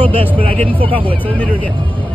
world best, but I didn't full combo it, so let me do it again.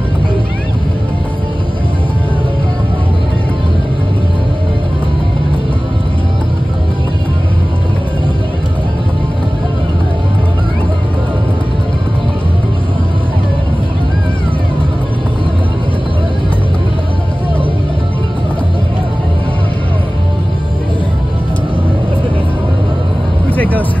take those. Okay.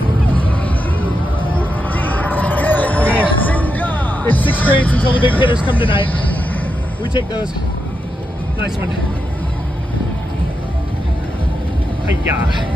It's six straights until the big hitters come tonight. We take those. Nice one. Hiya.